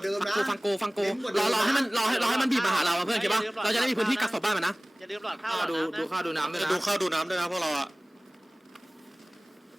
ว่าเดิมนะกูฟังกูฟังกูรอรอให้มันรอให้รอให้มันบีบมาหาเราอะเพื่อนเข้าปะเราจะได้มีพื้นที่กักศพบ้านมันนะ อย่าลืมหลอดข้าวดูดูข้าวดูน้ำด้วยนะดูข้าวดูน้ำด้วยนะพวกเราอะ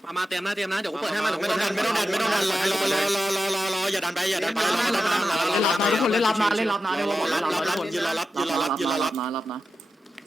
มามาเตรียมนะเตรียมนะเดี๋ยวกูเปิดให้มันไม่ต้องดันไม่ต้องดันไม่ต้องดันรอรอรอรอรอรอรออย่าดันไปอย่าดันไปรอรอรอรอรอเล่นรับนะทุกคนเล่นรับนะเล่นรับนะเล่นรับนะรับรับรับยืนรอรับยืนรอรับยืนรอรับนะรับนะ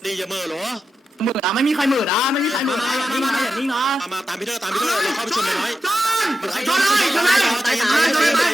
ดีอย่าเมื่อหรอหมื่นนะไม่มีใครหมื่นนะไม่มีใครหมื่นนะอย่านิ่งนะอย่านิ่งนะมามาตามพี่เตอร์ตามพี่เตอร์เราเข้าไปชมน้อย ชนเลยชนเลยตายหา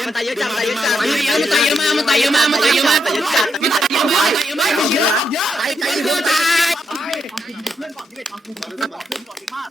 มันตายเยอะจังตายเยอะจังมันตายเยอะมากมันตายเยอะมากมันตายเยอะมากมันตายเยอะจัดมันตายเยอะมากมันตายเยอะมากมันเยอะตายตายเยอะตายเพื่อนก่อนที่เป็นฟังกูเพื่อนก่อนเพื่อนก่อนดีมาก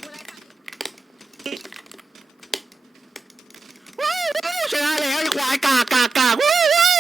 ชนะแล้วควายกากกากกากวู้วู้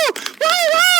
วู้วู้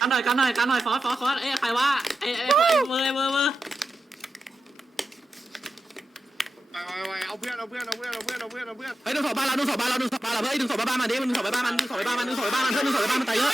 กันหน่อยกันหน่อยกันหน่อยฟอสฟอสฟอสเอ้ใครว่าไอ้ไอ้เวอร์เวอร์เวอร์ เอาเพื่อนเอาเพื่อนเอาเพื่อนเอาเพื่อนเอาเพื่อนเอาเพื่อนเฮ้ยดึงศพบ้านเราดึงศพบ้านเราดึงศพบ้านเราเฮ้ยดึงศพบ้านมันดิดึงศพบ้านมันดึงศพบ้านมันดึงศพบ้านมันเพื่อนดึงศพบ้านมันตายเยอะ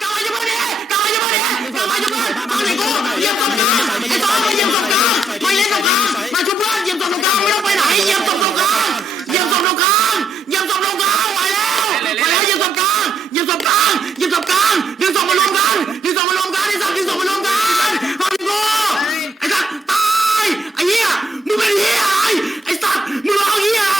กลับมาอยู่บ้านดิกลับมาอยู่บ้านดิกลับมาอยู่บ้านฟังไอ้กูเยี่ยมตรงกลางไอ้ตอนมาเยี่ยมตรงกลางมาเยี่ยมตรงกลางมาชุบเพื่อนเยี่ยมตรงกลางไม่ต้องไปไหนเยี่ยมตรงกลางเยี่ยมตรงกลาง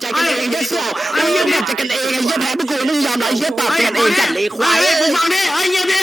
เหี้ยปรับใจกันเองเหี้ยเสี่ยวไอ้เหี้ยปรับใจกันเองไอ้เหี้ยแพ้พวกกูนี่ยอมรับไอ้เหี้ยปรับใจกันเองจัดเลยควายไอ้มึงฟังดิไอ้เงียบดิ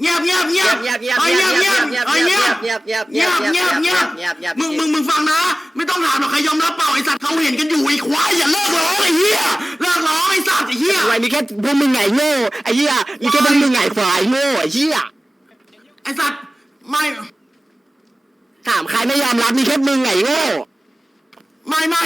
เงียบเงียบเงียบเงียบเงียบไอ้เงียบเงียบเงีเงียยบบเงียบไอ้เงีเงียยบบเงียบเงียบเงียบเงียบเงียบเงียบเงียบมึงมึงมึงฟังนะ ไม่ต้องถามหรอกใครยอมรับเปล่าไอ้สัตว์เขาเห็นกันอยู่ไอ้ควายอย่าเลิกร้องไอ้เหี้ยเลิกร้องไอ้สัตว์ไอ้เหี้ยควายมีแค่พวกมึงไงโง่ไอ้เหี้ยมีแค่พวกมึงไงควายโง่ไอ้เหี้ยไอ้สัตว์ไม่ถามใครไม่ยอมรับมีแค่มึงไงโง่ไม่ไม่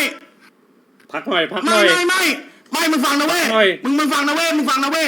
พักหน่อย พักหไม่น่อย ไม่ไม่ไม่มึงฟังนะเว้ยหน่อย มึงมึงฟังนะเว้ยมึงฟังนะเว้ย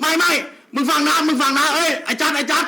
ไม่ไม่มึงฟังนะมึงฟังนะเอ้ยไอ้จัดไอ้จัด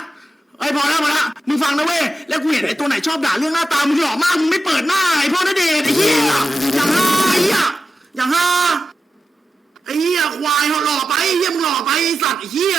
ไอ้ยพอแล้วพอแล้วมึงฟังนะเว้ยแล้วกูเห็นไอ้ตัวไหนชอบด่าเรื่องหน้าตามึงหล่อมากมึงไม่เปิดหน้าไอ้พ่อณเดชน์ไอ้เหี้ยอย่างฮาไอ้เหี้ยอย่างฮาไอ้เหี้ยควายเขาหล่อไปไอ้เหี้ยมึงหล่อไปไอ้สัตว์ไอ้เหี้ย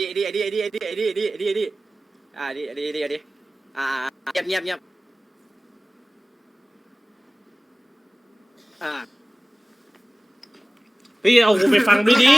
ดีดีดีดีดีดีดีดีดีอ่าดีดีดีดีอ่าเงียบเงียบเงียบ อ่าพี่เอากูไปฟังด้วยดิ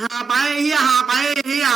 หาไปไอ้เหี้ยหาไปไอ้เหี้ย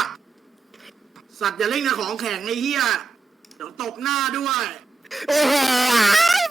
สัตว์อย่าเล่นกับของแข็งไอ้เหี้ยเดี๋ยวตบหน้าด้วย โอ้โห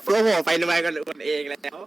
โอ้โหไปรวยกันคนเองแล้ว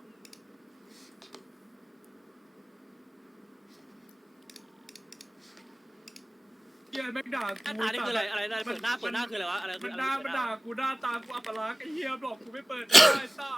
เฮียแม่งด่าหน้ากูตานี่คืออะไรอะไรอะไรเปิดหน้าเปิดหน้าคืออะไรวะอะไรคืมัอนอะไรด่าเปิมันดหน้าด่ากูหน้าตากูอัปลักษณ์ไอ้เฮียบอกกูไม่เปิดได้ซ่า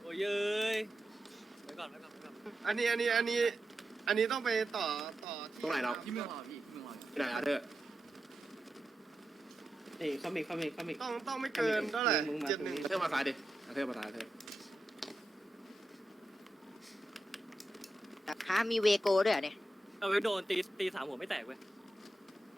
โอ้ยเย้ยไว้ก่อนไว้ก่อนไว้ก่อนอันนี้อันนี้อันนี้อันนี้ต้องไปต่อต่อตรงไหนเรา ที่เมืองรอพี่ที่เมืองรอที่ไหนอะเธอนี่เขามีเขามีเขามีต้องต้องไม่เกินเท่าไหร่เจ็ดหนึ่งเธอมาซ้ายดิเธอมาซ้ายเธอค้ามีเวโกด้วยเหรอเนี่ยเอาไว้โดนตีตีสามหัวไม่แตกเว้ย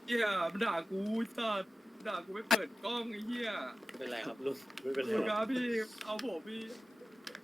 เฮียมันด่ากูสัตว์ด่ากูไม่เปิดกล้องไอ้เฮียไม่เป็นไรครับลุงไม่เป็นไรดูนะพี่เอาผมพี่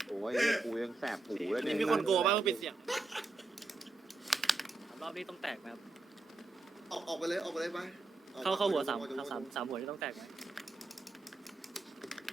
โอ้ยกูยังแสบหูเลยนี่มีคนโกบ้างปิดเสียงรอบนี้ต้องแตกไหมครับออกออกไปเลยออกไปเลยไปเข้าเข้าหัวสามสามสามหัวจะต้องแตกไหม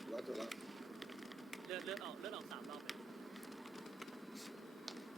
แล้วจบแล้วเลือดเลือดออกเลือดออกสามรอบไหม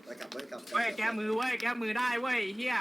ไปกลับไปกลับเว้ยแก้มือเว้ยแก้มือได้เว้ยเฮีย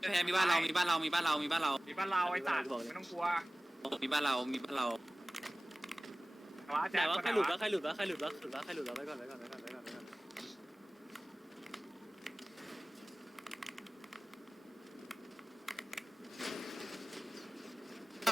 แพรมีบ้านเรา มีบ้านเรา มีบ้านเรา มีบ้านเรา มีบ้านเราไอ้สัตว์ไม่ต้องกลัวมีบ้านเรา มีบ้านเราแต่ว่าแจ็แต่คว่าก็ใครหลุดวะใครหลุดวะใครหลุดวะหลุดวะใครหลุดวะไว้ก่อนไว้ก่อนไว้ก่อนไว้ก่อนไว้ก่อน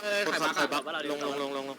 เออใครบักใครบักว่าเราลงลงลงลงลง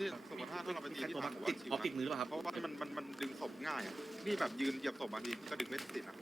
ที่สมมติถ้าถ้าเราไปตีที่ทางหัวติดออฟติดมือหรือเปล่าครับเพราะว่ามันมันมันดึงศพง่ายอะนี่แบบยืนเหยียบศพบางทีก็ดึงไม่ติดอะ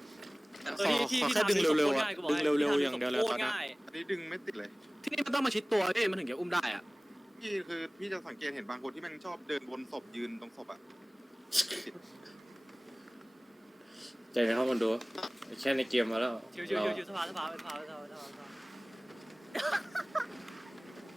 เออที่ที่ขอที่แค่ดึงทำเร็วๆโคตอะง่ายกูบอกดึงให้เร็วๆที่อย่างเดียวเลยโคตอนตรนี้ ง่ายอันนี้ดึงไม่ติดเลย ที่นี่มันต้องมาชิดตัวเอ้มันถึงจะอุ้มได้อะพี่คือพี่จะสังเกตเห็นบางคนที่แม่งชอบเดินบนศพยืนตรงศพอะติดใจนะครับคนดูแค่ในเกมมาแล้วชิวชิวเราชิวชิวสภาสภาสภาสภาสภาสภา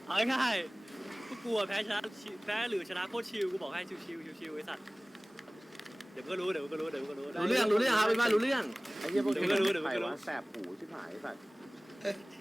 เอาง่ายๆพว กกูอะแพ้ชนะชิแพ้หรือชนะโคตรชิวกูบอกให้ชิวชิวชิวชิวไอ้สัตว์เดี๋ยวก็รู้เดี๋ยวก็รู้เดี๋ยวก็รู้รู้เรื่องรู้เรื่องครับพี่บ้านรู้เรื่องไอ้เหี้ยพวกเดี๋ยวนี้ก็รู้เดี๋ยวใครก็รู้วะแสบหูชิบหายไอ้สัตว์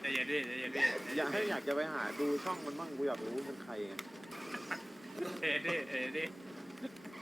ใจเย็นดิใจเย็นดิอยากให้อยากจะไปหาดูช่องมันบ้างกูอยากรู้เป็นใครไงใจเย็นดิใจเย็นดิ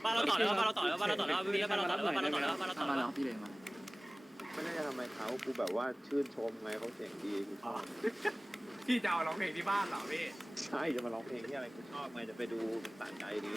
บ้านเราต่อแล้วบ้านเราต่อแล้วบ้านเราต่อแล้วบ้านเราต่อแล้วบ้านเราต่อแล้วบ้านเราต่อมาแล้แล้ววพี่เลยมาไม่ได้จะทำไมเขากูแบบว่าชื่นชมไงเขาเสียงดีกูชอบ พี่จะเอาร้องเพลงที่บ้านเหรอพี่ใช่จะมาร้องเพลงที่อะไรกูชอบไงจะไปดูเป็นสายใจดี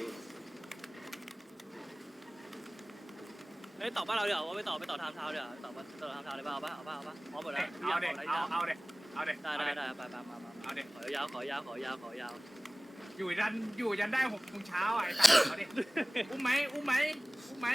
เฮ้ยต่อบ้านเราเดี๋ยวว่าไปต่อไปต่อทางเท้าเดี๋ยวต่อมาต่อทางเท้าเลยป่ะเอาป่ะเอาป่ะเอาป่ะพร้อมหมดแล้วเอาเด็กเอาเอาเด็กเอาเด็กได้ได้ได้ไปไปมามาเอาเด็กขอยาวขอยาวขอยาวขอยาว อยู่ยันอยู่ยันได้หกโมงเช้าอะไอ้สัตว์เอาดิอุ้มไหมอุ้มไหมอุ้มไหม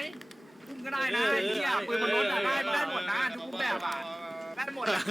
อุ้มก็ได้นะไอ้เหี้ยปืนมันรถอะได้ได้หมดนะทุกแบบอะ ได้หมดอะ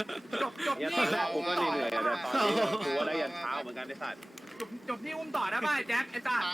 จบจบเนี่ยนี่ตอนแรกกูก็เหนื่อยๆอะแต่ตอนนี้กูว่าได้ยันเช้าเหมือนกันไอ้สัตว์จบจบนี่อุ้มต่อได้ป่ะแจ็คไอ้สัตว์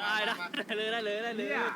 ได้ได้ได้เลยได้เลยได้เลยเนี่ย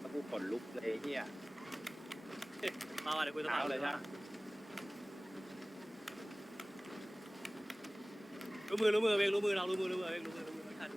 แล้วกูขนลุกเลยไอ้เฮียมามาเดี๋ยวคุยสภาเช้าเลยใช่ไหมรู้มือรู้มือเวงรู้มือเรารู้มือรู้มือเวงรู้มือรู้มือไม่ทัน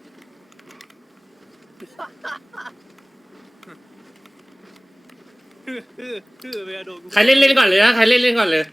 คือคือคือเวลาโดนกูใครเล่นเล่นก่อนเลยนะใครเล่นเล่นก่อนเลย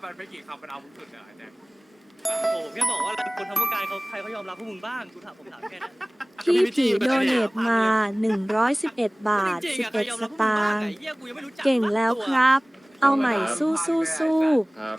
เว้ยว่ามันไม่กี่คำมันเอามึงสุดเลยแจ็คโอ้โหแค่บอกว่าคนทำวงการเขาใครเขายอมรับพวกมึงบ้างกูถามผมถามแค่นั้นพี่ผีโดเนทมา 111 บาทจริงๆอะใครยอม11สรับพวกมึงตาบ้างงอะค์ไอ้เหี้ยกูยังไม่รู้จักเก่งแล้วครับ เอาใหม่สู้สู้สู้ครับ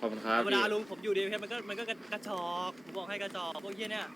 ขอบคุณคธรัรบรมดาลุงผมอยู่ดีแค่มันก็มันก็กระจอกผมบอกให้กระจอกพวกเหี้ยเนี่ย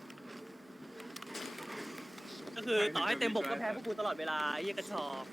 ก็คือต่อให้เต็มบกก็แพ้พวกกูตลอดเวลาไอ้เหี้ยกระจอก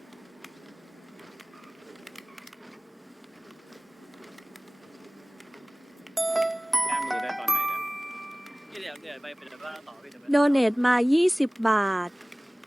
ที่เอเนี่ยไปเป็นว่าต่อไปเดี๋ยวไปโดเนทมา 20 บาท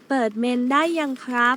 เปิดเมนได้ยังครับ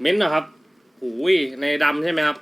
เม้นต์เหรอครับหูยในดำใช่ไหมครับ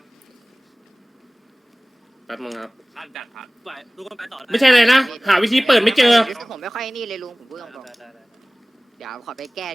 แป๊บนึงครับลั่นจัดพัดไปทุกคนไปต่อด้ไม่ใช่เลยนะ หาวิธีเปิดไม่เจอ ผมไม่ค่อยนี่เลยลุงผมพูดตรงได้ได้ได้ๆเดี๋ยวขอไปแก้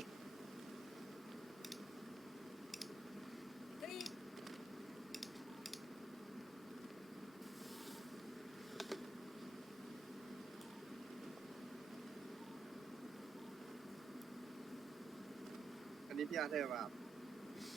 อันนี้พี่อาร์เธอร์ป่ะ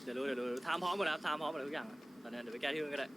เดี๋ยวรู้เดี๋ยวรู้ทามพร้อมหมดแล้วทามพร้อมหมดแล้วทุกอย่างอะตอนนี้เดี๋ยวไปแก้ที่อื่นก็ได้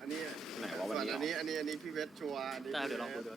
อันนี้ไหนวะวันนี้อันนี้อันนี้อันนี้พี่เวสชัวร์อันนี้ได้เดี๋ยวลองดูดู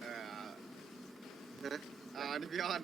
เอ่อฮะอ่าอันนี้พี่ออน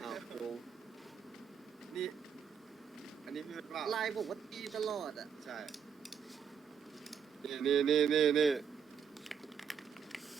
อ้าวโอ้นี่ อันนี้พี่เวสเปล่าไลน์ผมว่าตีตลอดอะ ใช่นี่นี่นี่นี่นี่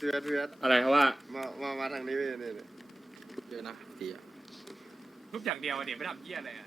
พี่เวสพี่เวสอะไรครับว่ามามามาทางนี้พี่นี่นี่เยอะนะตีอะทุบอย่างเดียวอะเดี๋ยวไม่ทำเหี้ยอะไรอะ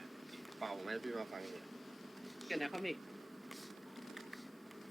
เป่าไหมพี่มาฟังดิ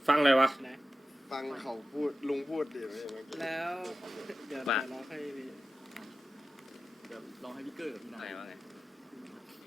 ฟังอะไรวะฟังเขาพูดลุงพูดดิเมื่อกี้แล้ว เดี๋ยวป่ะลองให้เดี๋ยวลองให้พี่เกอร์กับพี่นายว่าไง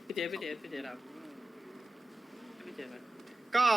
พี่เจพี่เจพี่เจครับพี่เจไหมก็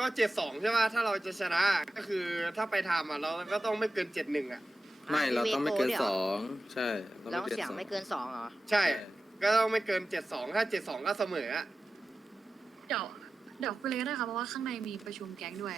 ก็เจ็ดสองใช่ไหมถ้าเราจะชนะก็คือถ้าไปทำอะเราก็ต้องไม่เกินเจ็ดหนึ่งอะ ไม่เราต้องไม่เกินสองใช่แล้วเสียงไม่เกินสองเหรอ ใช่ ก็ต้องไม่เกินเจ็ดสองถ้าเจ็ดสองก็เสมออะเดี๋ยวเดี๋ยวคุยเลยก็ได้ครับเพราะว่าข้างในมีประชุมแก๊งด้วย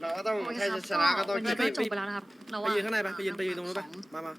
เราก็ต้องถ้าจะชนะก็ต้องวันเจ็นี้ดก็จบไปแล้วนะครับเราไปยืนข้างในไปไปยืนไปยืนตรงนู้นไปมามา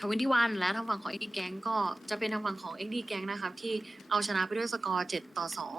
ทวินที่วันและทางฝั่งของ XD แก๊งก็จะเป็นทางฝั่งของ XD แก๊งนะครับที่เอาชนะไปด้วยสกอร์เจ็ดต่อสอง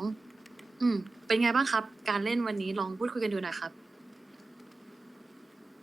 อืม เป็นไงบ้างครับ การเล่นวันนี้ลองพูดคุยกันดูหน่อยครับ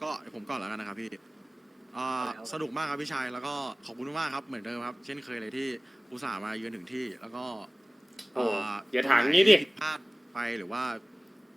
ก็ผมก่อนแล้วกันนะครับพี่อ่าสนุกมากครับพี่ชายแล้วก็ขอบคุณมากครับเหมือนเดิมครับ เช่นเคยเลยที่อุตส่าห์มาเยือนถึงที่ แล้วก็โอ้าอย่าถามงี้ดิ ผิดพลาดไปหรือว่า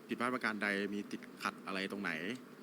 ผิดพลาดประการใดมีติดขัดอะไรตรงไหน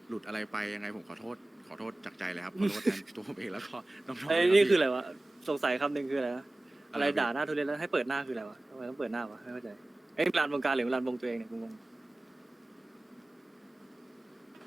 หลุดอะไรไปยังไงผมขอโทษ ขอโทษจากใจเลยครับขอโทษแทนตัวผมเองแล้วก็น้องๆไอ้รับนี่พี่คืออะไรวะ สงสัยคำหนึ่งคืออะไรวะ อะอะไรไรด่าหน้าทุเรศแล้วให้เปิดหน้าคืออะไรวะทำไมต้องเปิดหน้าวะไม่เข้าใจ ไอ้ยร้านวงการหรือร้านวงตัวเองเนี่ยกูงง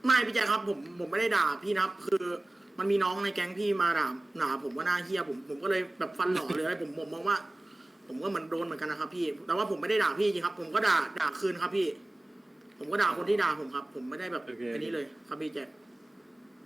ไม่พี่แจ๊คครับผมผมไม่ได้ด่าพี่นะครับ คือมันมีน้องในแก๊งพี่มาด่าด่าผมว่าหน้าเฮี้ยผมผมก็เลยแบบฟันหล่อเลย ผมผมมองว่า ผมก็เหมือนโดนเหมือนกันนะครับ พี่ แต่ว่าผมไม่ได้ด่าพี่จริงครับ ผมก็ด่าด่าคืนครับพี่ ผมก็ด่าคนที่ด่าผมครับ ผมไม่ได้แบบโอเคอันนี้เลย ครับพี่แจ๊ค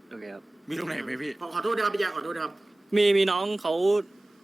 โอเคครับ มีตรงไหนไหมพี่ขอขอโทษนะครับพี่แจ๊คขอโทษนะครับ มีมีน้องเขา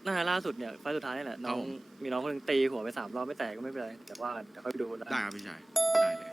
น่าล่าสุดเนี่ยไฟล์สุดท้ายนี่แหละน้องมีน้องคนหนึงตีหัวไปสามรอบไม่แตกก็ไม่เป็นไรแต่ว่ากันเดี๋ยวค่อยไปดูนะได้ครับพี่ชายได้เลย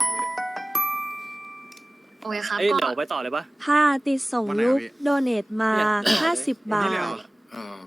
โอเคครับเอ้ยก็เดี๋ยวไปต่อเลยปะ ผ้าติดส่งวันไหนลูกพี่โดเนทมาเนี่ย50 บานี่เลยทเหรอ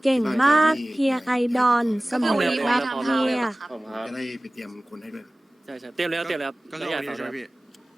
เก่งมากเพียไอดอลเสมอครับพร้อมเพียครับ ผมครับจะได้ไปเตรียมคนให้ด้วย ใช่ใช่เตรียมเลยครับเตรียมเลยครับก็คือแล้วเอาอย่าพี่ต่อใช่ไหม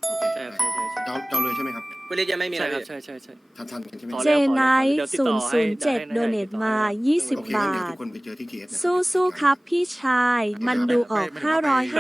ครับพี่ใช่ครับใช่ใช่ใช่เจ้าเจ้าเลยใช่ไหมครับคุณลิศยังไม่มีใช่นะครับพี่ ใช่ใช่ใช่ ทันๆกันใช่ไหมขอเจแล้วขอไนแล้วท์เดี๋ยวติดต่อให้007 โดเนทมาโอเค20งั้นบาเดี๋ยวท ทุกคนไปเจอที่เทียสู้ๆครับพี่ชาย มันดูออก ไป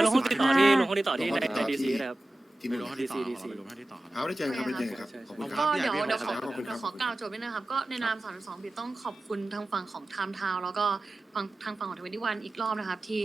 ลงห้องติดต่อที่ลงห้อง555 ติดต่อที่ในในดีซีนะครับ ที่ไม่นู่นรู้นะที่ต่อ DC ไม่รู้ที่ต่อครับ เอาได้เจอกันครับได้เจอกันครับขอบคุณคก็รับเดี๋ยวพี่เดี๋ยวขอขอบคุณครับเดี๋ยวขอกล่าวโจทย์นิดนะครับ ก็ในนาม32บิตต้องขอบคุณทางฝั่งของไทม์ทาวแล้วก็ฝั่งทางฝั่งของทวินวันอีกรอบนะครับ ที่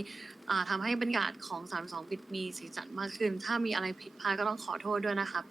อ่าทำให้บรรยากาศของ32บิตมีสีสันมากขึ้น ถ้ามีอะไรผิดพลาดก็ต้องขอโทษด้วยนะครับ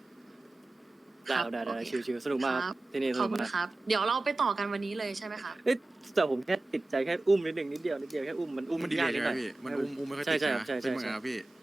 ได้ได้ได้โอเคชิวๆสนุกมากครับที่นี่สขอนุบกคุณมากครับ เดี๋ยวเราไปต่อกันวันนี้เลยใช่ไหมครับ เอ้ยแต่ผมแค่ติดใจแค่อุ้มนิดหนึ่งนิดเดียวนิดเดียวแค่อุ้มมันอุ้อุ้มมมันดียากเลยนิดใช่หไหมน่อยพี่ มันอุ้มอุ้มไม่ค่อยใช่ติดใช่นะใช่ใช่เป็นเหมือนกันครับพี่โอ้โห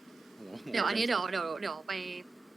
เดี๋ยวอันนี้เดี๋ยวเดี๋ยวเดี๋ยวไป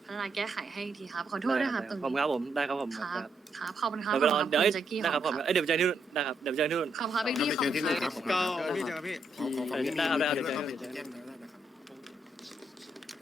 พัฒนาแก้ไขให้อีกทีครับ ขอโทษด้วยครับตรงผมนี้ครับผมได้ครับผมคครัรับบครับขอบคุณครับเดี๋ยวไปรอขอบคุณเดี๋ยวคุณแจ็คกี้ได้ครับขผอบมคุณครับเอ้ยเดี๋ยวไปเจอที่นู่นได้ครับเดี๋ยวไปเจอที่นู่น ขอบคุณครับเบกกี้ไปขอบเจอคุณที่คนู่รันบครับผมเจอพี่เจอพี่ ขอขอฝั่งนี้ได้ครับได้ครับด้วยได้ครับไปแจ้งได้นะครับ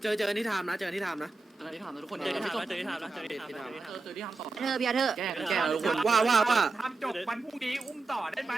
เจอเจอที่ทามนะเจอที่ทามนะเจ อที่ถามทุกคนเจอที่ทำนะเจอที่ทำนะเจอที่ทำนะเจอเจอที่ถามต่อเธอเบียร์เธอแก้แก้ทุกคนว่าว่าว่าทำจบวันพรุ่งนี้อุ้มต่อได้ไหม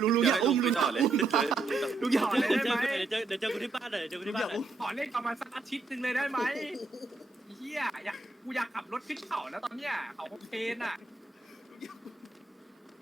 ลุงลุงอย่าอุ้มลุงต่อเลยลุงอย่าต่ออุ้มเลยได้ไหมเดี๋ยวเจอเดี๋ยวเจอคุณที่บ้านเลยเดี๋ยวเจอคุณที่บ้านเลยขอเล่นประมาณสักอาทิตย์หนึ่งเลยได้ไหมเฮียอยากกูอยากขับรถขึ้นเขาแล้วตอนเนี้ยเขาโอเคน่ะ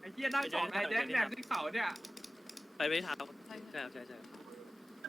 ไอ้เฮียนั่งสองไอ้แดงแดงขึ้นเขาเนี่ยไปไม่ทันใช่ครับใช่ใช่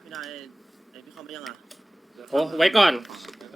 พี่นายไอพี่เขาไม่ยังอะ โอ้ไว้ก่อน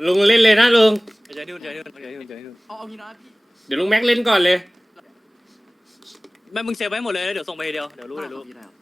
ลุงเล่นเลยนะลุงไปเจอที่นู่นเจอที่นู่นเจอที่นู่นเจอที่นู่นเอาเอางี้นะพี่เดี๋ยวลุงแม็กเล่นก่อนเลย แม่มึงเซฟไว้หมดเลยแล้วเดี๋ยวส่งไปทีเดียว เดี๋ยวรู้เดี๋ยวรู้ พี่ได้ครับ